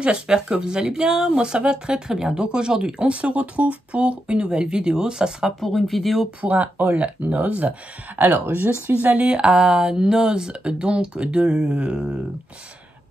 j'espère que vous allez bien. Moi, ça va très très bien. Donc aujourd'hui, on se retrouve pour une nouvelle vidéo. Ça sera pour une vidéo pour un haul Nose. Alors, je suis allée à Nose, donc de...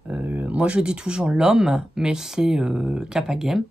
Euh, moi, je dis toujours l'homme, mais c'est euh, Kappa Game,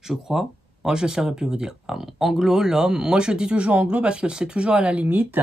je crois. Moi, je ne saurais plus vous dire. anglo, l'homme. Moi, je dis toujours anglo parce que c'est toujours à la limite.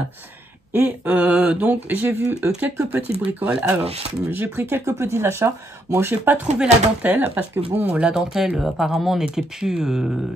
Et euh, donc, j'ai vu euh, quelques petites bricoles. Alors, j'ai pris quelques petits achats. Bon, j'ai pas trouvé la dentelle parce que, bon, la dentelle, euh, apparemment, n'était plus...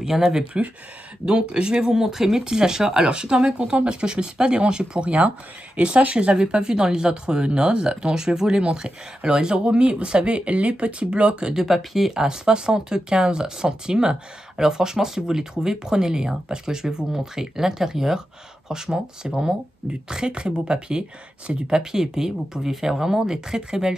Il y en avait plus. Donc, je vais vous montrer mes petits achats. Alors, je suis quand même contente parce que je me suis pas dérangée pour rien. Et ça, je les avais pas vus dans les autres noses. Donc, je vais vous les montrer. Alors, ils ont remis, vous savez, les petits blocs de papier à 75 centimes. Alors, franchement, si vous les trouvez, prenez-les. Hein, parce que je vais vous montrer l'intérieur. Franchement, c'est vraiment du très très beau papier. C'est du papier épais. Vous pouvez faire vraiment des très très belles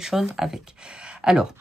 choses avec. Alors,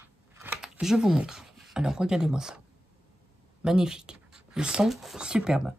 je vous montre. Alors, regardez-moi ça. Magnifique. Ils sont superbes.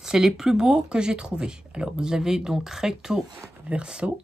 C'est les plus beaux que j'ai trouvés. Alors, vous avez donc recto verso.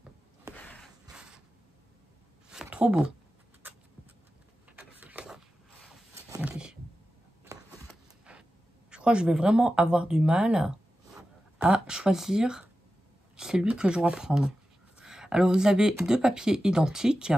Trop beau. Regardez. Je crois que je vais vraiment avoir du mal à choisir celui que je dois prendre. Alors, vous avez deux papiers identiques.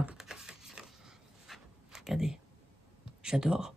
Regardez, j'adore.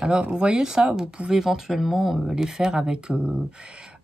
Alors, vous voyez ça, vous pouvez éventuellement euh, les faire avec euh,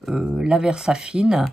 euh, la Versafine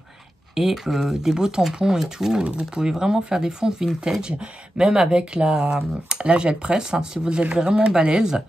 et des beaux tampons et tout. Vous pouvez vraiment faire des fonds vintage, même avec la, la gel presse. Hein, si vous êtes vraiment balèze,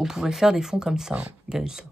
vous pouvez faire des fonds comme ça. Hein. Regardez ça.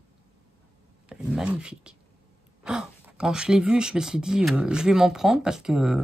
magnifique. Oh, quand je l'ai vu, je me suis dit, euh, je vais m'en prendre parce que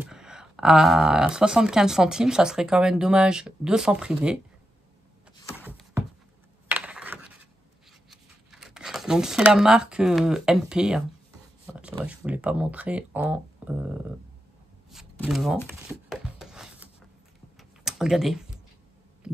à 75 centimes, ça serait quand même dommage de s'en priver. Donc, c'est la marque euh, MP. Hein. C'est vrai, je ne voulais pas montrer en euh, devant. Regardez.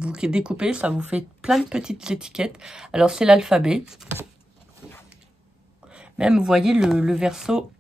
Vous découpez, ça vous fait plein de petites étiquettes. Alors, c'est l'alphabet. Même, vous voyez, le, verso,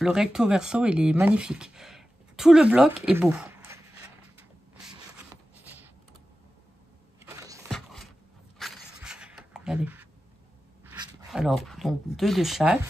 le recto verso, il est magnifique. Tout le bloc est beau. Alors, donc, deux de chaque.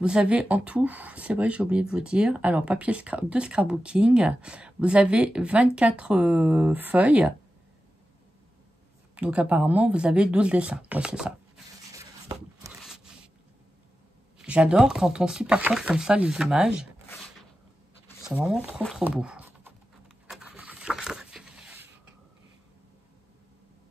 Vous avez en tout, c'est vrai, j'ai oublié de vous dire, alors, papier de scrapbooking. Vous avez 24 euh, feuilles donc apparemment, vous avez 12 dessins. Oui, c'est ça. J'adore quand on superpose comme ça les images. C'est vraiment trop, trop beau.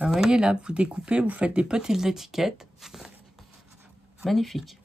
vous voyez là, vous découpez, vous faites des petites étiquettes. Magnifique.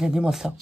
Regardez-moi ça.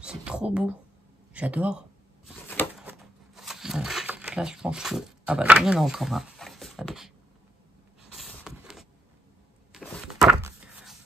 C'est trop beau. J'adore. Là, je pense que... Ah bah, il y en a encore un.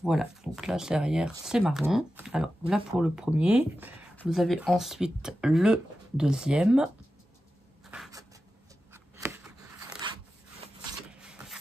Voilà, donc là, derrière, c'est marron. Alors, là, pour le premier, vous avez ensuite le deuxième.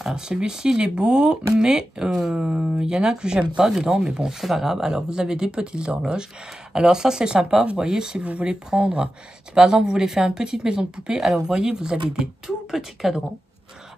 Alors, celui-ci, il est beau, mais euh, il y en a que j'aime pas dedans, mais bon, c'est pas grave. Alors, vous avez des petites horloges. Alors, ça, c'est sympa, vous voyez, si vous voulez prendre... Si, par exemple, vous voulez faire une petite maison de poupée, alors, vous voyez, vous avez des tout petits cadrans.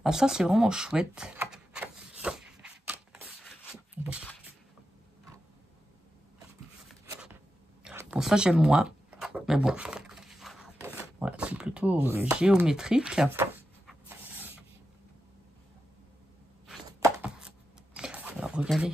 Alors, ça, c'est vraiment chouette. Bon, ça, j'aime moins. Mais bon. Voilà, c'est plutôt euh, géométrique. regardez.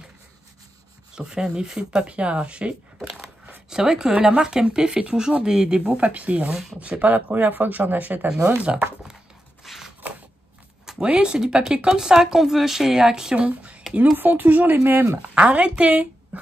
Ça un effet de papier arraché. C'est vrai que la marque MP fait toujours des, beaux papiers. Hein. C'est pas la première fois que j'en achète à Noz. Vous voyez, c'est du papier comme ça qu'on veut chez Action. Ils nous font toujours les mêmes. Arrêtez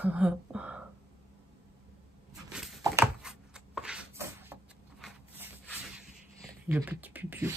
Le petit pupiu.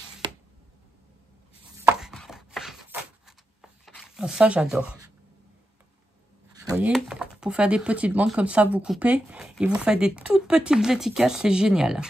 Ah, ça, j'adore voyez Pour faire des petites bandes comme ça, vous coupez et vous faites des toutes petites étiquettes, c'est génial.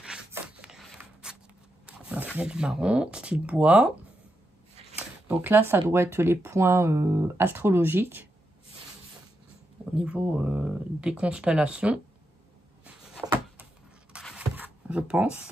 il y a du marron, style bois. Donc là, ça doit être les points euh, astrologiques au niveau euh, des constellations, je pense.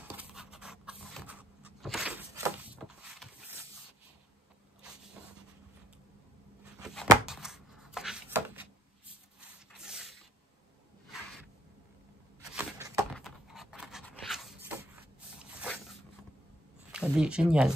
Génial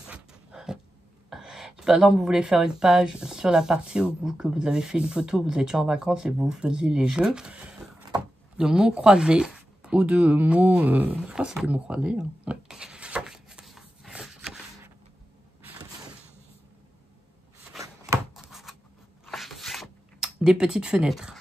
par exemple, vous voulez faire une page sur la partie où vous, que vous avez fait une photo, vous étiez en vacances et vous faisiez les jeux de mots croisés ou de mots... Euh, je crois que c'est des mots croisés. Hein. Des petites fenêtres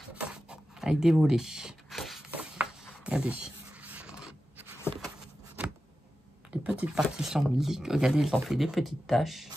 avec des volets. Regardez. Des petites partitions musique. Regardez, ils ont fait des petites taches.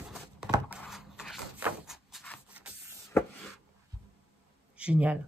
Génial.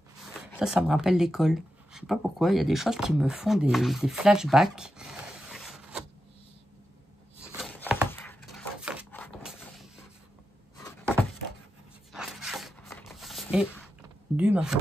Ça, ça me rappelle l'école. Je sais pas pourquoi, il y a des choses qui me font des, flashbacks. Et du marron.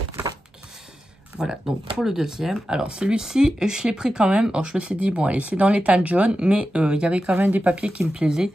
Donc pour le deuxième. Alors, celui-ci, je l'ai pris quand même. Alors, je me suis dit, bon, allez, c'est dans l'état jaune, mais euh, il y avait quand même des papiers qui me plaisaient.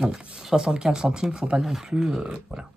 Bon, 75 centimes, faut pas non plus... Euh, voilà.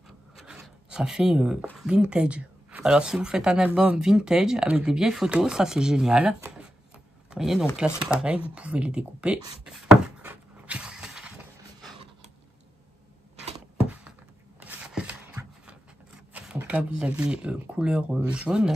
Ça fait euh, vintage. Alors, si vous faites un album vintage avec des vieilles photos, ça, c'est génial. Vous voyez, donc là, c'est pareil, vous pouvez les découper. Donc là, vous avez couleur jaune.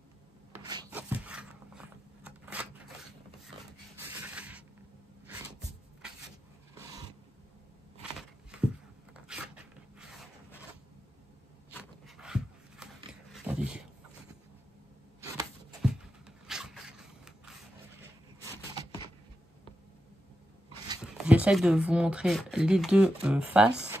De vous montrer les deux euh, faces.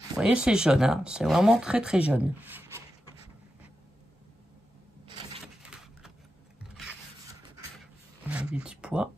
Vous voyez, c'est jaune. Hein c'est vraiment très, très jaune. des petits pois.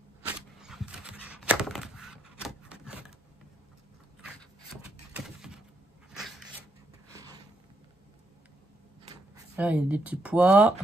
Là, il y a des petits pois.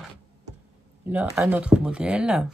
Là, un autre modèle.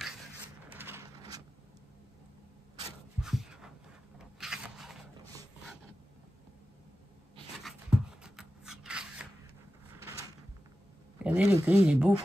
Regardez, le gris, il est beau.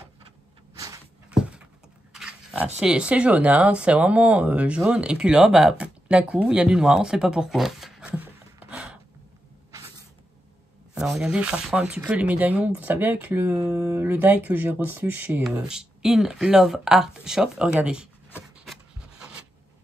Ah, c'est jaune, hein, c'est vraiment euh, jaune. Et puis là, bah, d'un coup, il y a du noir, on ne sait pas pourquoi. Alors, regardez, ça reprend un petit peu les médaillons. Vous savez, avec le, le die que j'ai reçu chez euh, In Love Art Shop. Regardez.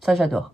Ça, j'adore.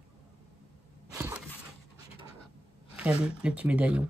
Regardez, les petits médaillons.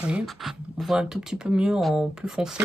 Vous voyez, on voit un tout petit peu mieux en plus foncé.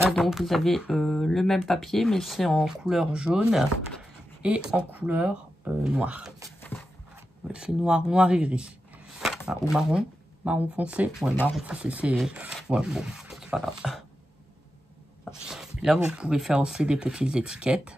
Là, donc, vous avez euh, le même papier, mais c'est en couleur jaune et en couleur euh, noire. C'est noir, noir et gris. ou marron. Marron foncé. Ouais, marron foncé, c'est... Ouais, bon, là, vous pouvez faire aussi des petites étiquettes.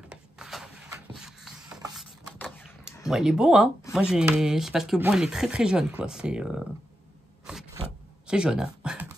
Ouais, il est beau, hein. Moi, j'ai... C'est parce que, bon, il est très, très jaune, quoi. C'est... Euh, c'est jaune. Hein.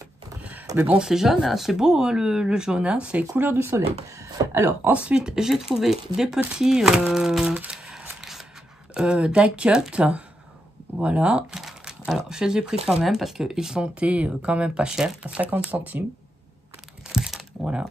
Mais bon, c'est jaune, hein. c'est beau hein, le, jaune, hein. c'est couleur du soleil. Alors, ensuite, j'ai trouvé des petits euh, euh, die cut. Voilà. Alors, je les ai pris quand même parce qu'ils sont euh, quand même pas chers, à 50 centimes. Voilà.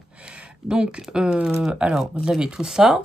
Donc, euh, alors, vous avez tout ça.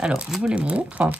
Alors, je vous les montre.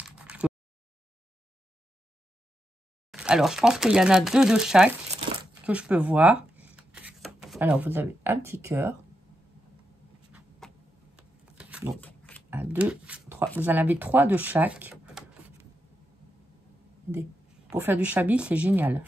Alors, je pense qu'il y en a deux de chaque je peux voir. Alors, vous avez un petit cœur. Donc, un, deux, trois. Vous en avez trois de chaque. Pour faire du chabi, c'est génial.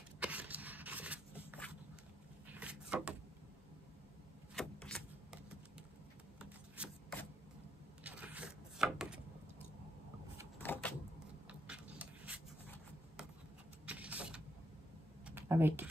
avec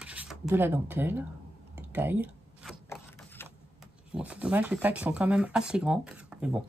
de la dentelle, des tailles. Bon, c'est dommage, les tailles sont quand même assez grands, mais bon,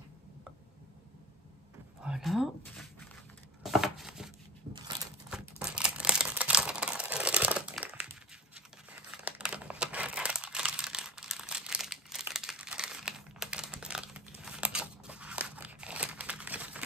Voilà.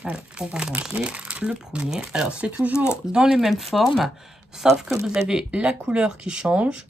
Alors, on va ranger le premier. Alors, c'est toujours dans les mêmes formes, sauf que vous avez la couleur qui change.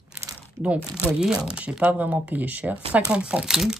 Donc, vous voyez, hein, je n'ai pas vraiment payé cher. 50 centimes.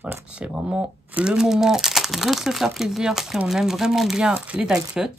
Voilà, c'est vraiment le moment de se faire plaisir si on aime vraiment bien les die cut.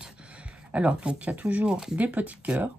Alors, donc, il y a toujours des petits cœurs.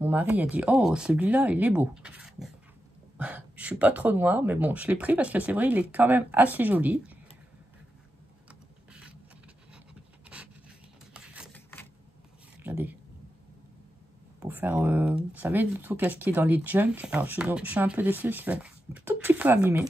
Mon mari a dit, oh, celui-là, il est beau. je suis pas trop noire, mais bon, je l'ai pris parce que c'est vrai, il est quand même assez joli. Regardez. Faire, euh, vous savez, tout ce qui est dans les junk. Alors, je, suis un peu déçue, je suis un tout petit peu abîmé.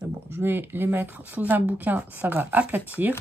Mais bon, je vais les mettre sous un bouquin, ça va aplatir.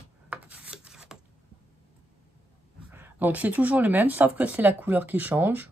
Donc, c'est toujours le même, sauf que c'est la couleur qui change.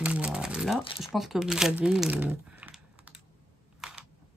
Voilà, je pense que vous avez...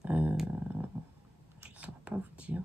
Euh, je ne saurais pas vous dire.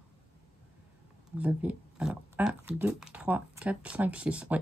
Vous avez... Alors, 1, 2, 3, 4, 5, 6. Oui.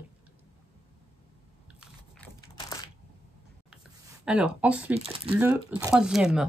Alors, ensuite, le troisième.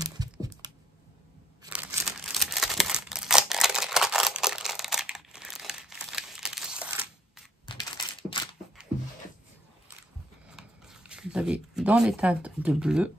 vous avez dans les teintes de bleu.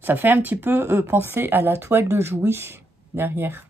Ça fait un petit peu euh, penser à la toile de Jouy derrière.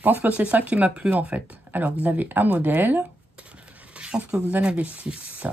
Je pense que c'est ça qui m'a plu en fait. Alors, vous avez un modèle. Je pense que vous en avez six.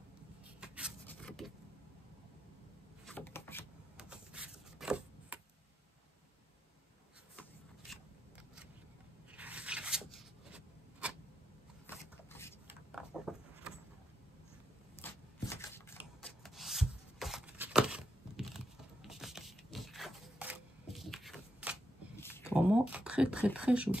Très très très joli.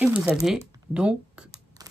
Et vous avez donc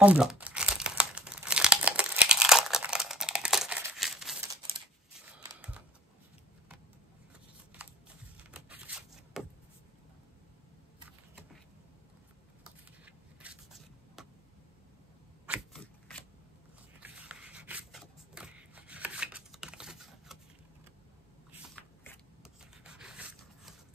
en blanc.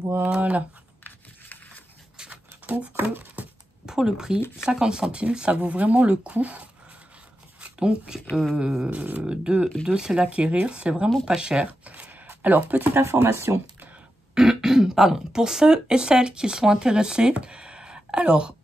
Voilà. Je trouve que pour le prix, 50 centimes, ça vaut vraiment le coup. Donc, euh, de, de se l'acquérir, c'est vraiment pas cher. Alors, petite information. Pardon. Pour ceux et celles qui sont intéressés, alors,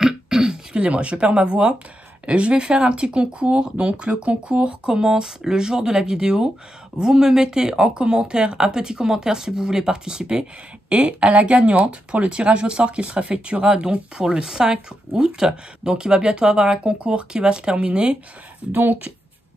excusez-moi, je perds ma voix. Je vais faire un petit concours. Donc, le concours commence le jour de la vidéo. Vous me mettez en commentaire un petit commentaire si vous voulez participer. Et à la gagnante, pour le tirage au sort qui se effectuera donc pour le 5 août. Donc, il va bientôt avoir un concours qui va se terminer. Donc,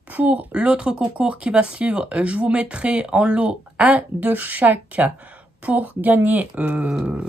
pour l'autre concours qui va suivre, je vous mettrai en lot un de chaque pour gagner... Euh,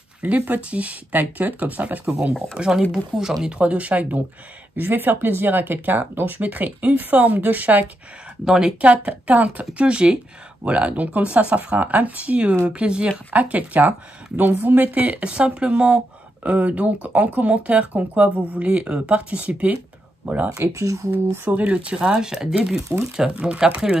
les petits die cut comme ça parce que bon, bon j'en ai beaucoup j'en ai trois de chaque donc je vais faire plaisir à quelqu'un. Donc, je mettrai une forme de chaque dans les quatre teintes que j'ai. Voilà, donc comme ça, ça fera un petit euh, plaisir à quelqu'un. Donc, vous mettez simplement euh, donc en commentaire comme quoi vous voulez euh, participer. Voilà, et puis je vous ferai le tirage début août, donc après le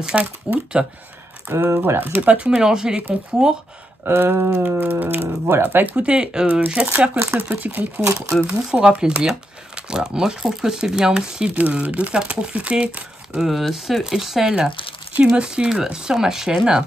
5 août. voilà, je vais pas tout mélanger les concours. voilà, bah écoutez, j'espère que ce petit concours vous fera plaisir. Voilà, moi je trouve que c'est bien aussi de, faire profiter euh, ceux et celles qui me suivent sur ma chaîne.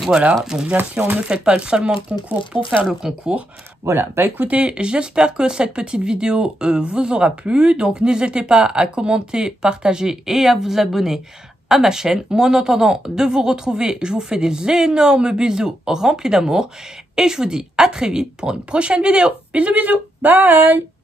Voilà, donc bien sûr, ne faites pas seulement le concours pour faire le concours. Voilà, bah écoutez, j'espère que cette petite vidéo euh, vous aura plu. Donc n'hésitez pas à commenter, partager et à vous abonner à ma chaîne. Moi, en attendant de vous retrouver, je vous fais des énormes bisous remplis d'amour. Et je vous dis à très vite pour une prochaine vidéo. Bisous, bisous. Bye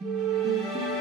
Thank you.